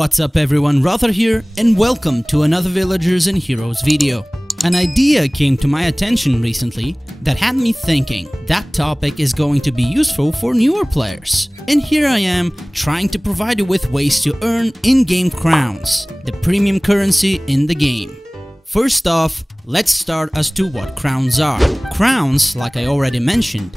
What's up everyone, Ralther here and welcome to another Villagers and Heroes video. An idea came to my attention recently that had me thinking that topic is going to be useful for newer players. And here I am trying to provide you with ways to earn in-game crowns, the premium currency in the game. First off, let's start as to what crowns are. Crowns, like I already mentioned,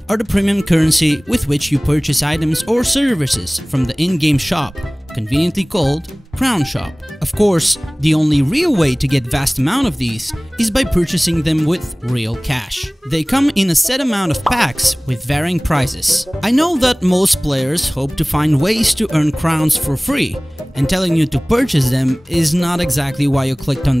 are the premium currency with which you purchase items or services from the in-game shop conveniently called Crown Shop. Of course, the only real way to get vast amount of these is by purchasing them with real cash. They come in a set amount of packs with varying prices. I know that most players hope to find ways to earn crowns for free, and telling you to purchase them is not exactly why you clicked on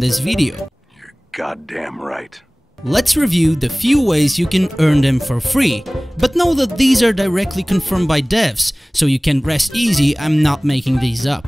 this video. You're goddamn right. Let's review the few ways you can earn them for free, but know that these are directly confirmed by devs, so you can rest easy I'm not making these up.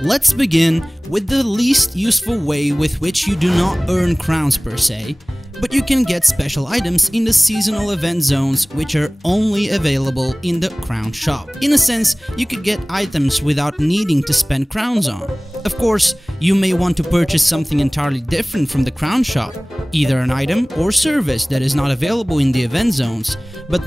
Let's begin with the least useful way with which you do not earn crowns per se, but you can get special items in the seasonal event zones which are only available in the crown shop. In a sense, you could get items without needing to spend crowns on. Of course, you may want to purchase something entirely different from the crown shop, either an item or service that is not available in the event zones, but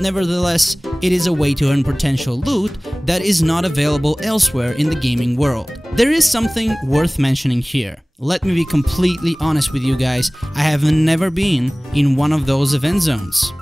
nevertheless, it is a way to earn potential loot that is not available elsewhere in the gaming world. There is something worth mentioning here. Let me be completely honest with you guys, I have never been in one of those event zones.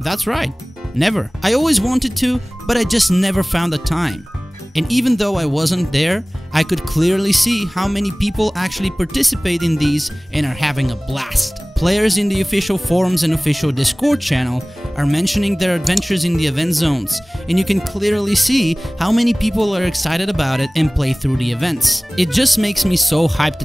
That's right, never. I always wanted to, but I just never found the time. And even though I wasn't there, I could clearly see how many people actually participate in these and are having a blast. Players in the official forums and official Discord channel are mentioning their adventures in the event zones, and you can clearly see how many people are excited about it and play through the events. It just makes me so hyped to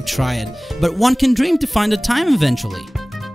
try it, but one can dream to find a time eventually.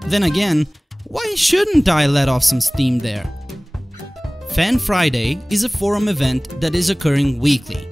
Then again, why shouldn't I let off some steam there? Fan Friday is a forum event that is occurring weekly.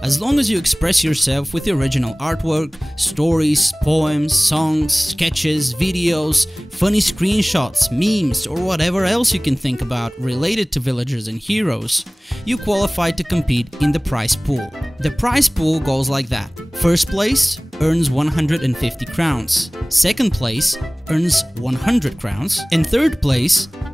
As long as you express yourself with original artwork, stories, poems, songs, sketches, videos, funny screenshots, memes, or whatever else you can think about related to villagers and heroes, you qualify to compete in the prize pool. The prize pool goes like that. First place earns 150 crowns, second place earns 100 crowns, and third place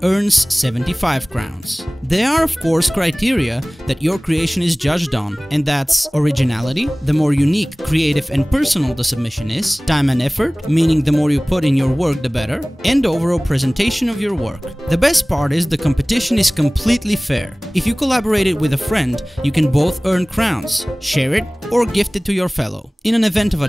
earns 75 crowns. There are of course criteria that your creation is judged on, and that's originality, the more unique, creative and personal the submission is, time and effort, meaning the more you put in your work the better, and overall presentation of your work. The best part is the competition is completely fair. If you collaborated with a friend, you can both earn crowns, share it, or gift it to your fellow. In an event of a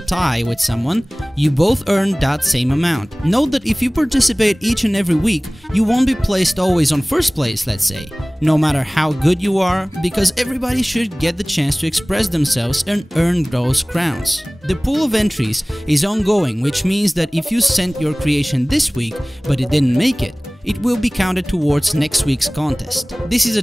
tie with someone, you both earn that same amount. Note that if you participate each and every week, you won't be placed always on first place, let's say, no matter how good you are, because everybody should get the chance to express themselves and earn those crowns. The pool of entries is ongoing, which means that if you sent your creation this week, but it didn't make it, it will be counted towards next week's contest. This is a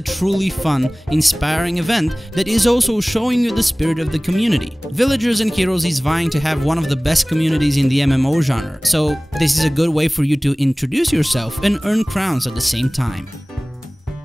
truly fun, inspiring event that is also showing you the spirit of the community. Villagers and Heroes is vying to have one of the best communities in the MMO genre, so this is a good way for you to introduce yourself and earn crowns at the same time.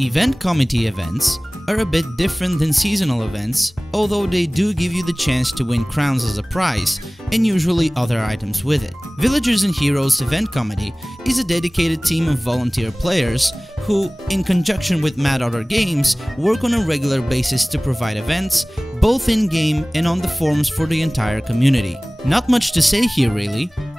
Event committee events are a bit different than seasonal events, although they do give you the chance to win crowns as a prize and usually other items with it. Villagers and Heroes Event Committee is a dedicated team of volunteer players who, in conjunction with Mad Otter Games, work on a regular basis to provide events, both in-game and on the forums for the entire community. Not much to say here really,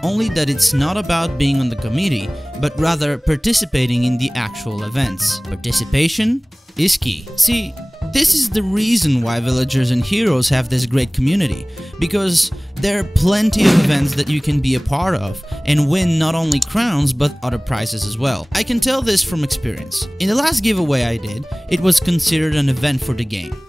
only that it's not about being on the committee, but rather participating in the actual events. Participation is key. See, this is the reason why villagers and heroes have this great community, because there are plenty of events that you can be a part of and win not only crowns but other prizes as well. I can tell this from experience. In the last giveaway I did, it was considered an event for the game.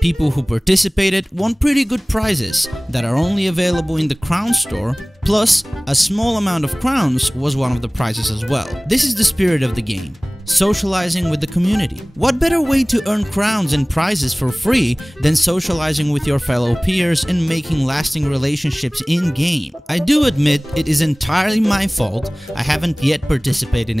People who participated won pretty good prizes that are only available in the crown store, plus a small amount of crowns was one of the prizes as well. This is the spirit of the game. Socializing with the community. What better way to earn crowns and prizes for free than socializing with your fellow peers and making lasting relationships in-game? I do admit it is entirely my fault, I haven't yet participated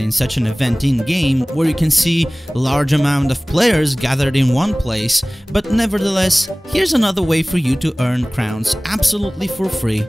in such an event in-game where you can see large amount of players gathered in one place, but nevertheless, here's another way for you to earn crowns absolutely for free.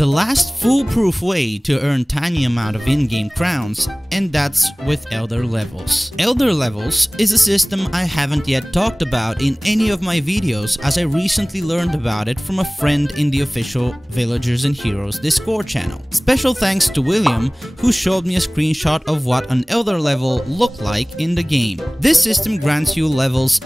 The last foolproof way to earn tiny amount of in-game crowns and that's with Elder Levels. Elder Levels is a system I haven't yet talked about in any of my videos as I recently learned about it from a friend in the official Villagers and Heroes Discord channel. Special thanks to William who showed me a screenshot of what an Elder level looked like in the game. This system grants you levels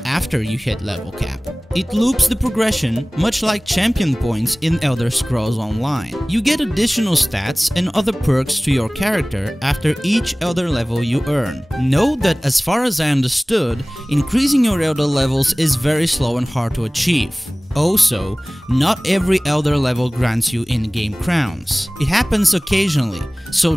after you hit level cap. It loops the progression, much like champion points in Elder Scrolls Online. You get additional stats and other perks to your character after each Elder level you earn. Note that as far as I understood, increasing your Elder levels is very slow and hard to achieve. Also, not every Elder level grants you in-game crowns. It happens occasionally, so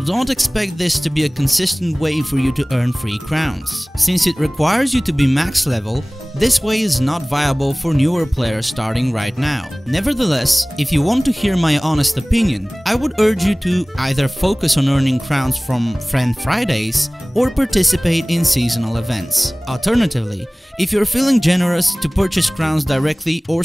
don't expect this to be a consistent way for you to earn free crowns. Since it requires you to be max level, this way is not viable for newer players starting right now. Nevertheless, if you want to hear my honest opinion, I would urge you to either focus on earning crowns from Friend Fridays or participate in seasonal events. Alternatively, if you're feeling generous to purchase crowns directly or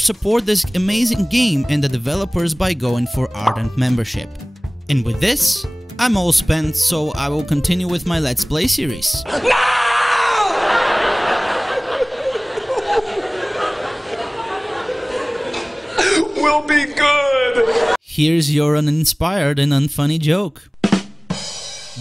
support this amazing game and the developers by going for Ardent membership. And with this, I'm all spent so I will continue with my Let's Play series. No! Will be good. Here's your uninspired and unfunny joke.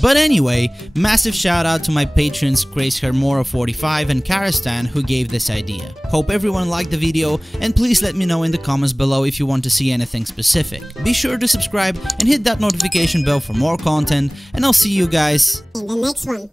But anyway, massive shout out to my patrons Grace Hermora45 and Karistan who gave this idea. Hope everyone liked the video and please let me know in the comments below if you want to see anything specific. Be sure to subscribe and hit that notification bell for more content and I'll see you guys in the next one.